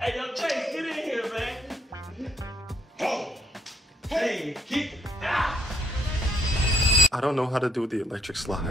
Hey, yo, Chase, get in here, man. I don't know how to do the electric slide.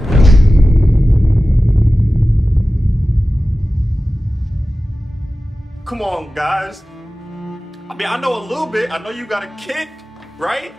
Come on, guys. I mean, I know a little bit. I know you got a kick, right?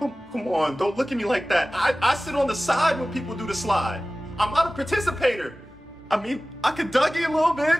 Come, come on, don't look at me like that. I, I sit on the side when people do the slide. I'm not a participator. I mean, I could Dougie a little bit.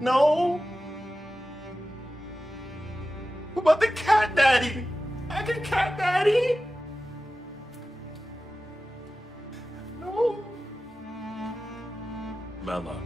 No. What about the cat daddy? I can cat daddy. No. Mello,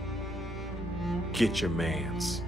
get your mans.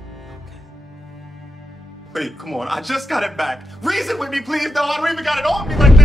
Wait, come on. I just got it back. Reason with me, please. No, I don't even got it on me like. No.